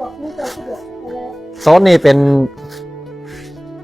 บอกนี่ตัวที่เดือดเลยโซนนี้เป็น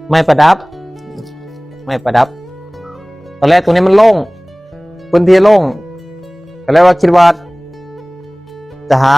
ไม้ประดับ ไม้ประดับ ตอนแรกตรงนี้มันโล่งพื้นที่โล่งก็เลยว่าคิดว่า จะหา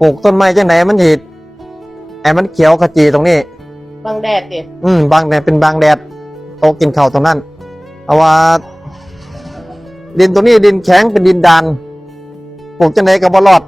ปลูกต้นไม้จังไหนมันหิดไอ้มันเขียวขจีตรงนี้ บางแดดดิอืมบางแดดเป็นบางแดดโตกินเข่าวตรงนั้นเอาว่า ดินตรงนี้ดินแข็งเป็นดินดาน ปลูกจังไหนกับบรอด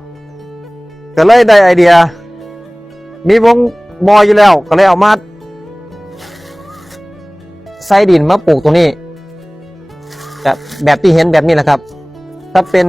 ก็เลยได้ไอเดีย มีวงมออยู่แล้ว ก็เลยเอามาใส่ดินมาปลูกตรงนี้แบบแบบที่เห็นแบบนี้แหละครับ ถ้าเป็น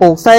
ปลูกใส่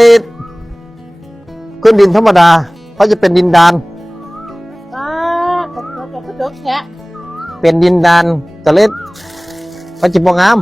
พื้นดินธรรมดาเขาจะเป็นดินดานป้าตกตกตกตกแฉะเป็นดินดานกระเล็ดมันจิบงาม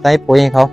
ใส่ปุ๋ยให้เขา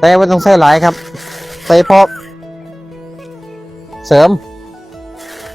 แต่ว่าต้องใส่หลายครับ ใส่เพราะเสริม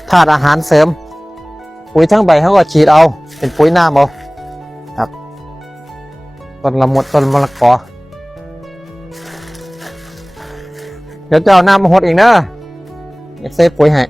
ธาตุอาหารเสริม ปุ๋ยทั้งใบเขาก็ฉีดเอา เป็นปุ๋ยน้ำเอาครับต้นละมดต้นมะละกอเดี๋ยวเจะเอาน้ำมาหดเองนะเดี๋ยวใส่ปุ๋ยให้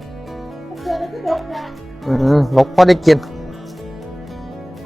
เจอแล้วก็ตกแฉะอืมลกพอได้กิน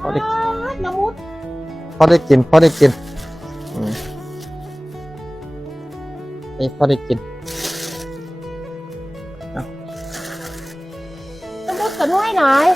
พอได้พอได้กินพอได้กินอืม นี่พอได้กินละมุดกันน้อยหน่อย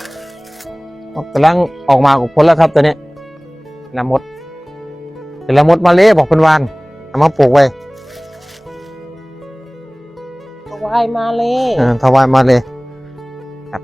กำลังออกมากับผลแล้วครับตัวนี้ละมดเป็นละมดมาเล่บอกเป็นวานเอามาปลูกไว้เอาไวายมาเลยเออถวายมาเลยครับ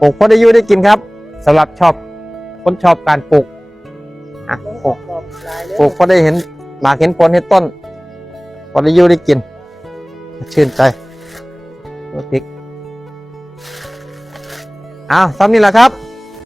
ปลูกพอได้อยู่ได้กินครับสำหรับชอบคนชอบการปลูกอะปลูกดอกหลายเลยปลูกพอได้เห็นหมากเห็นผลเห็นต้น พอได้ยู่ได้กิน ชื่นใจรสพริกอ้าวซ้ำนี่แหละครับ